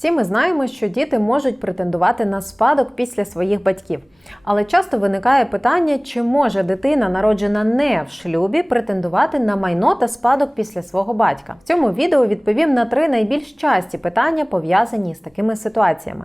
Всі ми знаємо, що діти можуть претендувати на спадок після своїх батьків, але часто виникає питання, чи може дитина, народжена не в шлюбі, претендувати на майно та спадок після свого батька. В цьому відео відповім на три найбільш часті питання, пов'язані з такими ситуаціями.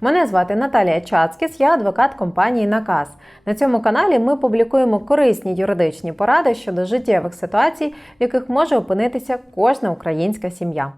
Мене звати Наталія Чацкіс, я адвокат компанії Наказ. На цьому каналі ми публікуємо корисні юридичні поради щодо життєвих ситуацій, в яких може опинитися кожна українська сім'я.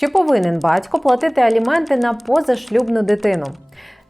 Чи повинен батько платити аліменти на позашлюбну дитину?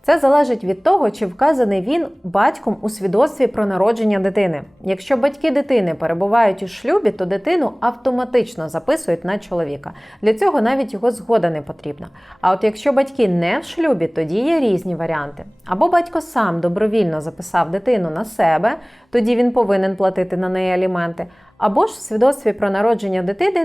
Це залежить від того, чи вказаний він батьком у свідоцтві про народження дитини. Якщо батьки дитини перебувають у шлюбі, то дитину автоматично записують на чоловіка. Для цього навіть його згода не потрібна. А от якщо батьки не в шлюбі, тоді є різні варіанти. Або батько сам добровільно записав дитину на себе, тоді він повинен платити на неї аліменти. Або ж в свідоцтві про народження дитини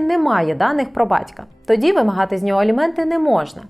немає даних про батька. Тоді вимагати з нього аліменти не можна.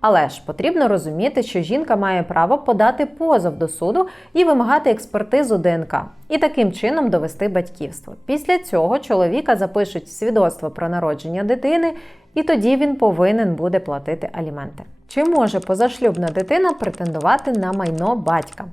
Але ж потрібно розуміти, що жінка має право подати позов до суду і вимагати експертизу ДНК, і таким чином довести батьківство. Після цього чоловіка запишуть свідоцтво про народження дитини, і тоді він повинен буде платити аліменти. Чи може позашлюбна дитина претендувати на майно батька?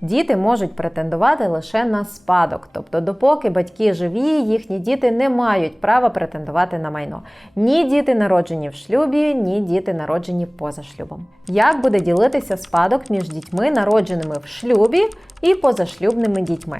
Діти можуть претендувати лише на спадок, тобто, допоки батьки живі, їхні діти не мають права претендувати на майно. Ні діти народжені в шлюбі, ні діти народжені поза шлюбом. Як буде ділитися спадок між дітьми, народженими в шлюбі і позашлюбними дітьми?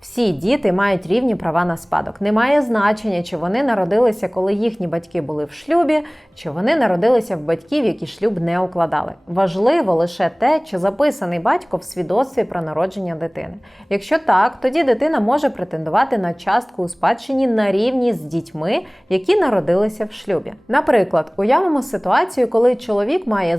Всі діти мають рівні права на спадок. Немає значення, чи вони народилися, коли їхні батьки були в шлюбі, чи вони народилися в батьків, які шлюб не укладали. Важливо лише те, чи записаний батько в свідоцтві про народження дитини. Якщо так, тоді дитина може претендувати на частку у спадщині на рівні з дітьми, які народилися в шлюбі. Наприклад, уявимо ситуацію, коли чоловік має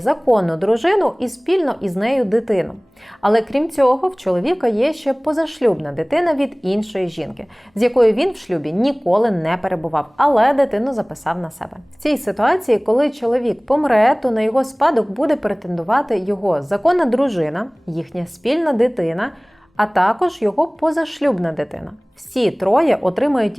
законну дружину і спільно із нею дитину. Але крім цього, в чоловіка є ще позашлюбна дитина від іншої жінки, з якою він в шлюбі ніколи не перебував, але дитину записав на себе. В цій ситуації, коли чоловік помре, то на його спадок буде претендувати його законна дружина, їхня спільна дитина, а також його позашлюбна дитина. Всі троє отримають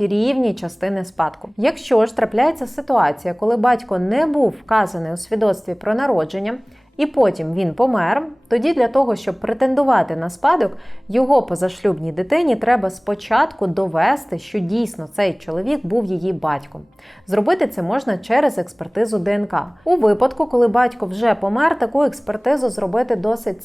рівні частини спадку. Якщо ж трапляється ситуація, коли батько не був вказаний у свідоцтві про народження, і потім він помер, тоді для того, щоб претендувати на спадок, його позашлюбній дитині треба спочатку довести, що дійсно цей чоловік був її батьком. Зробити це можна через експертизу ДНК. У випадку, коли батько вже помер, таку експертизу зробити досить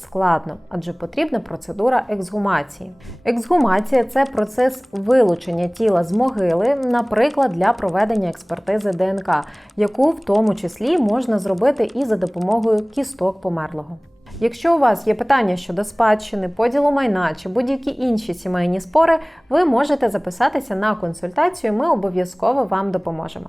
складно, адже потрібна процедура ексгумації. Ексгумація це процес вилучення тіла з могили, наприклад, для проведення експертизи ДНК, яку в тому числі можна зробити і за допомогою кісток померлого. Якщо у вас є питання щодо спадщини, поділу майна чи будь-які інші сімейні спори, ви можете записатися на консультацію, ми обов'язково вам допоможемо.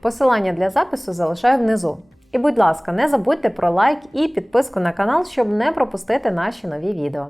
Посилання для запису залишаю внизу. І, будь ласка, не забудьте про лайк і підписку на канал, щоб не пропустити наші нові відео.